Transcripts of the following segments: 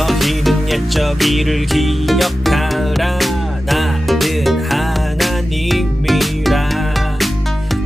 너희는 옛적 일을 기억하라. 나는 하나님이라.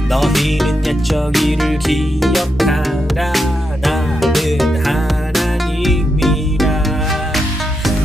너희는 옛적 일을 기억하라. 나는 하나님이라.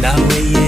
나외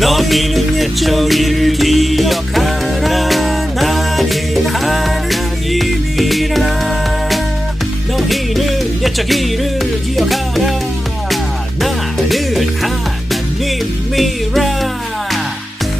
너희는 옛적 일을 기억하라. 나는 하나님이라. 너희는 옛적 일을 기억하라. 나는 하나님이라.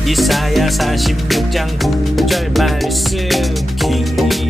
이사야 46장 9절 말씀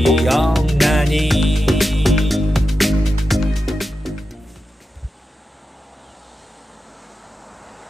기억나니